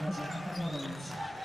Gracias.